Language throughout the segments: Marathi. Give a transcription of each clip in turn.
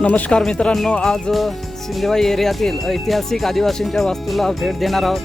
नमस्कार मित्रांनो आज सिंदेवाई एरियातील ऐतिहासिक आदिवासींच्या वास्तूला भेट देणार आहोत.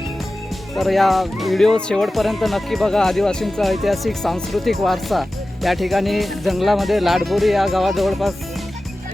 तर या व्हिडिओ शेवटपर्यंत नक्की बघा आदिवासींचा ऐतिहासिक सांस्कृतिक वारसा. या ठिकाणी जंगलामध्ये लाडबोरी या गावाजवळपास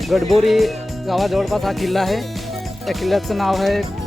गडबोरी गावाजवळपास हा किल्ला आहे. त्या किल्ल्याचं नाव आहे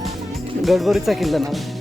गडबोरीचा किल्ला आहे.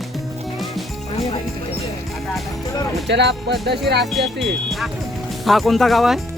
चला पद्धतशीर असते असते. हा कोणता गाव आहे?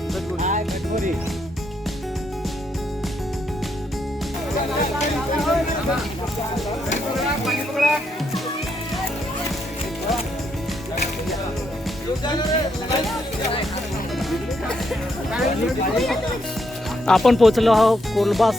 आपण पोचलो आहोत कोलबास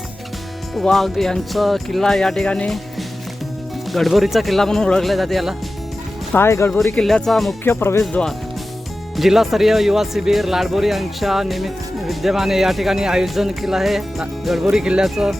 वाघ यांचा किल्ला या ठिकाणी. गडबोरीचा किल्ला म्हणून ओळखला जाते याला. हा आहे गडबोरी किल्ल्याचा मुख्य प्रवेशद्वार. जिल्हास्तरीय युवा शिबिर लाडबोरी यांच्या निमित्त विद्यमाने या ठिकाणी आयोजन केलं आहे. गडबोरी किल्ल्याचं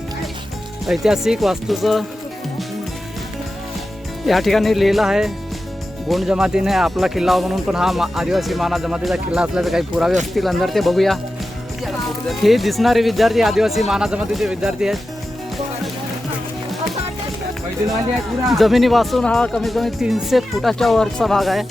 ऐतिहासिक वास्तूचं या ठिकाणी लिहिलं आहे. गोंड जमातीने आपला किल्ला हो म्हणून पण हा मा आदिवासी माना जमातीचा किल्ला असल्याचे काही पुरावे असतील अंदर ते बघूया. हे दिसणारे विद्यार्थी आदिवासी माना जमातीचे विद्यार्थी आहेत. जमिनीपासून हा कमीत कमी तीनशे फुटाच्या वरचा भाग आहे.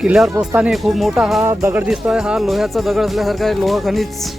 किल्ल्यावर पोचताना खूप मोठा हा दगड दिसतोय. हा लोह्याचा दगड असल्यासारखा आहे. लोह खनिज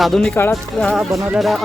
आधुनिक काळात हा बनवलेला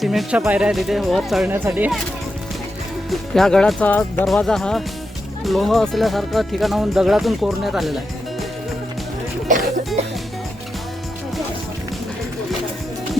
सिमेंटच्या पायऱ्या आहेत तिथे वर चढण्यासाठी. या गडाचा दरवाजा हा लोह असल्यासारखं ठिकाणाहून दगडातून कोरण्यात आलेला आहे.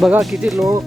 बघा किती लोक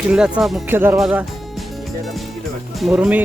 किल्ल्याचा मुख्य दरवाजा मुरमी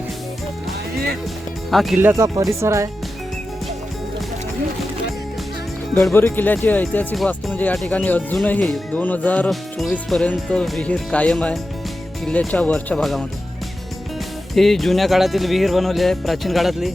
हा किल्ल्याचा परिसर आहे. गडबरी किल्ल्याची ऐतिहासिक वास्तू म्हणजे या ठिकाणी अजूनही दोन हजार चोवीसपर्यंत विहीर कायम आहे किल्ल्याच्या वरच्या भागामध्ये. ही जुन्या काळातील विहीर बनवली आहे प्राचीन काळातली.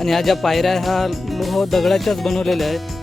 आणि ह्या ज्या पायऱ्या आहे, ह्या लोह दगडाच्याच बनवलेल्या आहेत.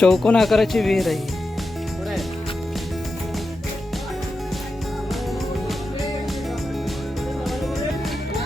चौकोन आकाराची विहीर आहे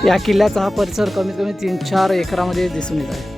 या किल्ल्याचा हा परिसर कमीत कमी तीन चार एकरामध्ये दिसून येत आहे.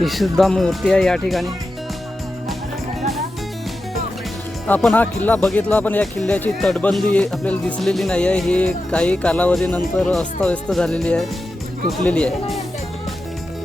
ही मूर्ती आहे या ठिकाणी. आपण हा किल्ला बघितला पण या किल्ल्याची तटबंदी आपल्याला दिसलेली नाही आहे. ही काही कालावधीनंतर अस्ताव्यस्त झालेली आहे तुटलेली आहे.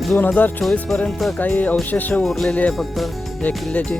दोन हजार चोवीसपर्यंत काही अवशेष उरलेले आहे फक्त या किल्ल्याची.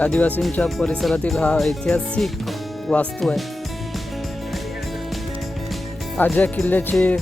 आदिवासींच्या परिसरातील हा ऐतिहासिक वास्तू आहे. आज या किल्ल्याचे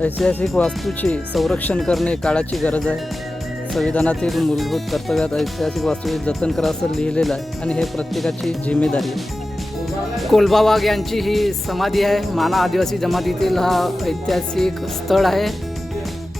ऐतिहासिक वास्तूचे संरक्षण करणे काळाची गरज आहे. संविधानातील मूलभूत कर्तव्यात ऐतिहासिक वास्तूचे जतन करा असं लिहिलेलं आहे आणि हे प्रत्येकाची जिम्मेदारी आहे. कोलबा वाघ यांची ही समाधी आहे. माना आदिवासी जमातीतील हा ऐतिहासिक स्थळ आहे.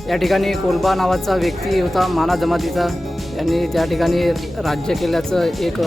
या ठिकाणी कोलबा नावाचा व्यक्ती होता. माना जमातीचा. यांनी त्या ठिकाणी राज्य केल्याचं एक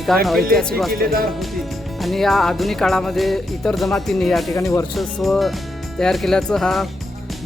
ठिकाण ऐतिहासिक वास्तू आहे. आणि या आधुनिक काळामध्ये इतर जमातींनी या ठिकाणी वर्चस्व तयार केल्याचं हा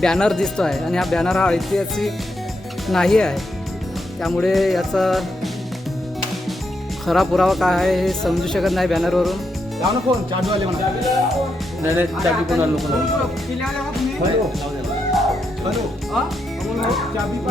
बॅनर दिसतो आहे आणि हा बॅनर हा ऐतिहासिक नाही आहे. त्यामुळे याचा खरा पुरावा काय आहे हे समजू शकत नाही बॅनरवरून फोन चाडूवाले म्हणा. नाही नाही चाबी कोणाला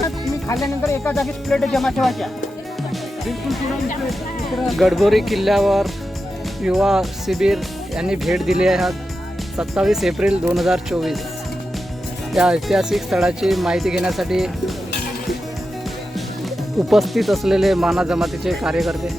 तुम्ही खाल्ल्यानंतर एका जागीच प्लेट जमा ठेवायच्या. गडबोरी किल्ल्यावर युवा शिबिर यांनी भेट दिली आहे. सत्तावीस एप्रिल दोन हजार चोवीस. या ऐतिहासिक स्थळाची माहिती घेण्यासाठी उपस्थित असलेले माना जमातीचे कार्यकर्ते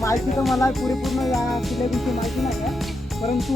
माहिती तर मला पुरेपूर्ण या किल्ल्याविषयी माहिती नाही. आहे परंतु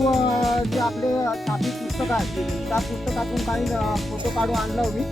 जे आपले छापील पुस्तक आहेत त्या पुस्तकातून काही फोटो काढून आणला हो मी.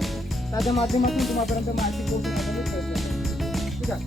त्याच्या माध्यमातून तुम्हापर्यंत माहिती पोहोचवण्याचा प्रयत्न ठीक आहे?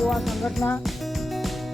युवा संघटना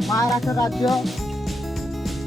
महाराष्ट्र राज्य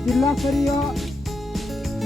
जिल्हास्तरीय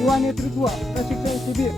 युवा नेतृत्व प्रशिक्षण शिबिर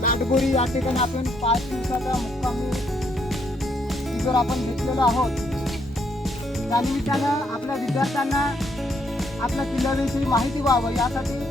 नाटगोरी या ठिकाणी आपण पाच दिवसाचा मुक्कामी जर आपण घेतलेला आहोत. त्यानिमित्तानं आपल्या विद्यार्थ्यांना आपल्या किल्ल्याविषयी माहिती व्हावं यासाठी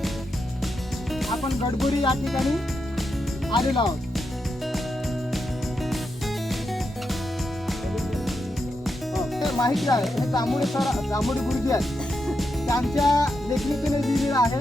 आपण गडबुरी या ठिकाणी आलेलो आहोत. हो, माहिती आहे हे जांभुडे सर जांभुडे गुरुजी आहेत. त्यांच्या लेखनिकेने लिहिलेलं आहे.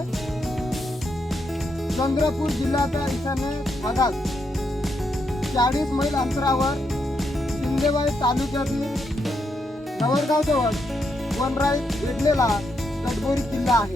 चंद्रपूर जिल्ह्याच्या ईशान्य भागात चाळीस मैल अंतरावर शिंदेवाई तालुक्यातील नवरगाव जवळ वनराई वेढलेला गडबोरी किल्ला आहे.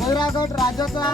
वैरागड राजाचा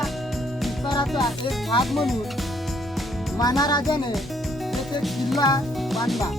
विस्ताराचा एक भाग म्हणून माना राजाने तेथे किल्ला बांधला.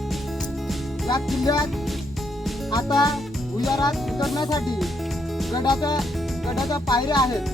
या किल्ल्यात आता भुयारात उतरण्यासाठी गडाच्या गडाच्या पायऱ्या आहेत.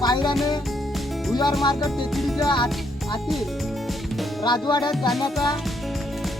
पायऱ्याने भुयार मार्ग टेकडीच्या आत आतील राजवाड्यात जाण्याचा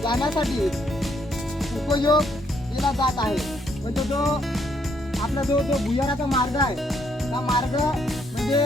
जाण्यासाठी उपयोग केला जात आहे. म्हणजे जो आपला जो जो भुयाराचा मार्ग आहे हा मार्ग म्हणजे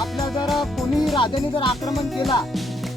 आपला जर कोणी राजाने जर आक्रमण केला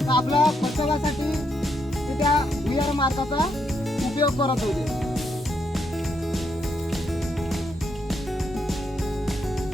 तर आपल्या बचावासाठी ते त्या भुयार मार्गाचा उपयोग करत होते.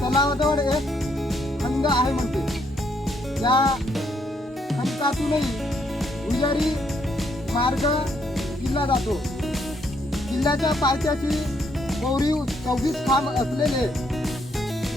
तलावाजवळ एक खंड आहे म्हणते. या खंडातूनही भुयारी मार्ग किल्ला जातो. किल्ल्याच्या पायथ्याची गौरीव चौवीस खांब असलेले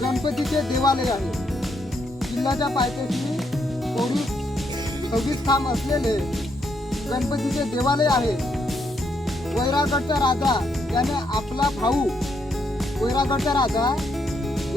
गणपतीचे देवालय आहे. किल्ल्याच्या पायथ्याची गौरी सव्वीस खांब असलेले गणपतीचे देवालय आहे. वैरागडचा राजा याने आपला भाऊ वैरागडचा राजा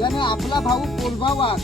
याने आपला भाऊ कोलभा वाघ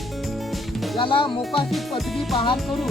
याला मोकाशी पदवी बहाल करून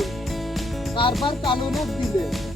कारभार चालवण्यास दिले.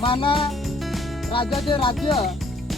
माना राजाचे राज्य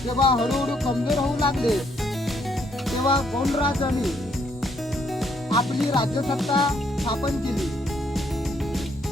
जेव्हा हळूहळू कमजोर होऊ लागले तेव्हा गोंडराजांनी आपली राज्यसत्ता स्थापन केली?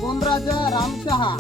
गोंडराजा रामशहा?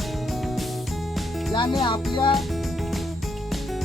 याने आपल्या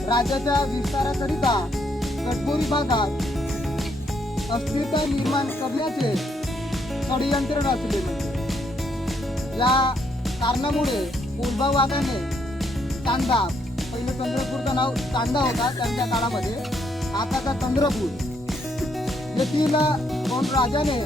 राज्याच्या विस्ताराकरिता कटबोरी भागात अस्थिरता निर्माण करण्याचे षडयंत्र रचले. या कारणामुळे कोलबा वाघाने तांडा. पहिलं चंद्रपूरचं नाव तांडा होता त्यांच्या काळामध्ये. आताचा चंद्रपूर. येथील कोण राजाने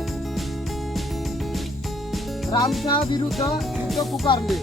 रामशहा विरुद्ध युद्ध पुकारले.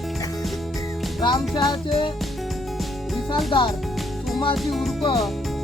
रामशहाचे रिसालदार सोमाजी उर्फ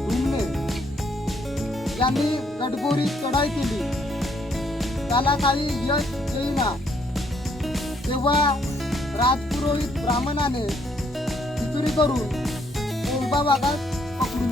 धुमणे यांनी गडबोरी चढाई केली. त्याला काही यश येईना. तेव्हा राजपुरोहित ब्राह्मणाने मजुरी करून कोलबा भागात पकडून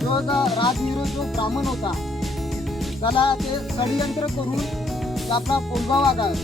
जो होता राजविरोध जो ब्राह्मण होता त्याला ते षडयंत्र करून आपला कोलबा भागात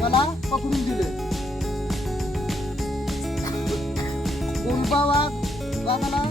त्याला पकडून दिले. कोलबा वाघ वाघाला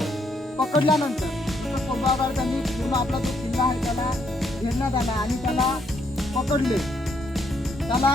पकडल्यानंतर तिथं वाघ त्यांनी पूर्ण आपला जो किल्ला आहे त्याला घेण्यात आला आणि त्याला पकडले. त्याला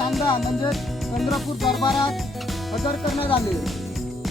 चांदा म्हणजे चंद्रपूर दरबारात हजर करण्यात आले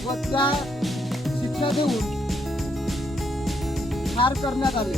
व त्या शिक्षा देऊन ठार करण्यात आले.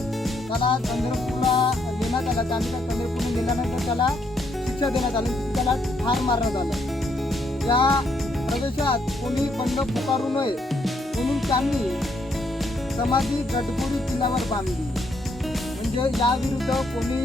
त्याला चंद्रपूरला नेण्यात आला. त्यांनी त्या चंद्रपूरला नेल्यानंतर त्याला शिक्षा देण्यात आली. त्याला ठार मारण्यात आलं. या प्रदेशात कोणी बंड पुकारू नये म्हणून त्यांनी समाधी गडबुडी किल्ल्यावर बांधली. म्हणजे याविरुद्ध कोणी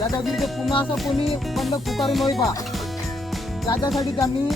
अं, ते पुन्हा असं कोणी बंड पुकारू नये पा त्याच्यासाठी त्यांनी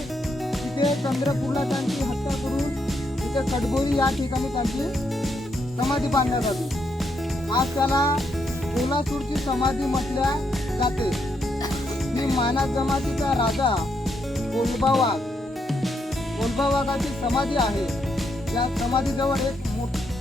तिथे चंद्रपूरला त्यांची हत्या करून तिथे कडबोरी या ठिकाणी त्यांची समाधी बांधण्यात आली. आज त्याला कोल्हापूरची समाधी म्हटल्या जाते. मी मानस जमातीचा राजा कोलबा वाघ कोलबा वाघाची समाधी आहे. या समाधीजवळ एक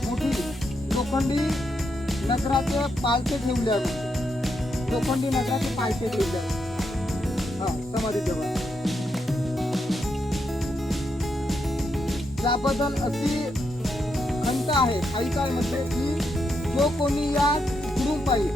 मोठी लोखंडी नगराचे पालथे ठेवले आहे. लोखंडी नगराचे पायसे ठेवले समाधी हा समाधीजवळ त्याबद्दल अशी खंत आहे काही काळ म्हणजे की जो कोणी या गुरु पाई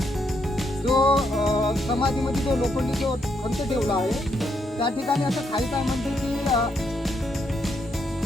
जो समाधीमध्ये जो लोखंडी जो खंत ठेवला आहे त्या ठिकाणी असं काही काय म्हणते की काय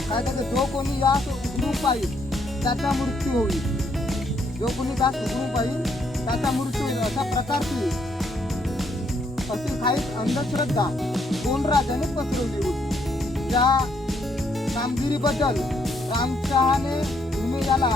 काय जो कोणी या उघडू पाहिजे त्याचा मृत्यू होईल. जो कोणी त्यास उघडू पाहिजे त्याचा मृत्यू होईल अशा प्रकारची अशी काही अंधश्रद्धा दोन राजाने पसरवली होती ज्या कामगिरीबद्दल रामशहाने भूमे याला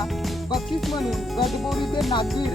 बक्षीस म्हणून गडबोरी ते नागबीड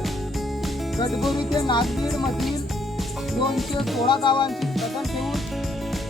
गडबोरी ते नागबीड मधील दोनशे सोळा गावांची प्रकरण ठेवून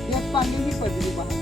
देशपांडे ही पदवी पाहिजे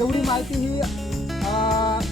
एवढी माहिती ही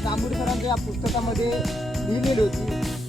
तांबुडकरांच्या या पुस्तकामध्ये लिहिलेली होती.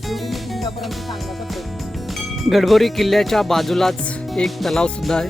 गडबोरी किल्ल्याच्या बाजूलाच एक तलावसुद्धा आहे.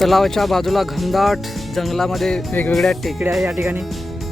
तलावाच्या बाजूला घनदाट जंगलामध्ये वेगवेगळ्या टेकड्या आहे या ठिकाणी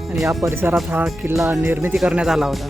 आणि या परिसरात हा किल्ला निर्मिती करण्यात आला होता.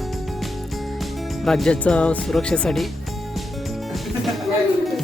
राज्याच्या सुरक्षेसाठी.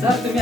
सर तुम्ही